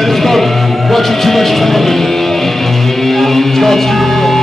Yeah, called watching too much television. It's called Stupid World.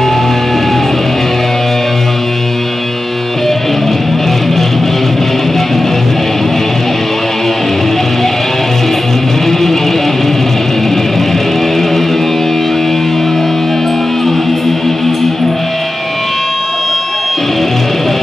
This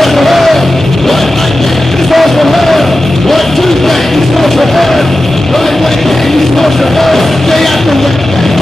one's for her. Right leg gang, this one's for her. One, two, bang, this one's for her. Right leg her. Day after leg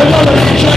I love it. Try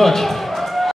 much.